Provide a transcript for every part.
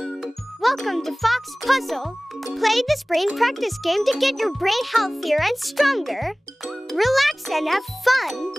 Welcome to Fox Puzzle. Play this brain practice game to get your brain healthier and stronger. Relax and have fun.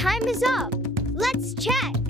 Time is up. Let's check.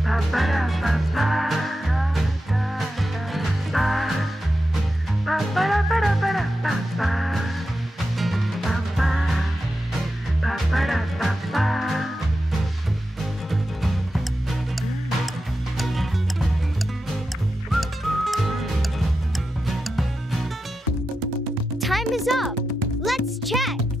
Time is up. Let's check.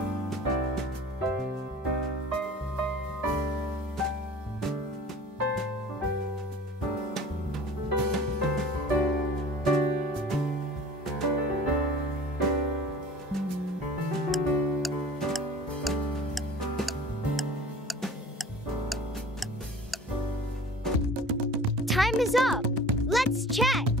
Time is up. Let's check.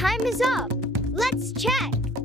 Time is up. Let's check.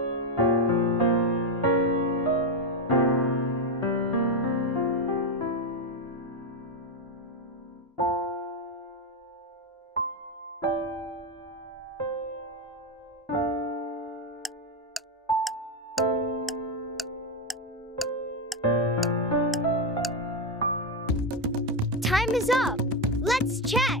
Time is up. Let's check.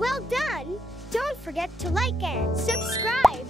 Well done. Don't forget to like and subscribe.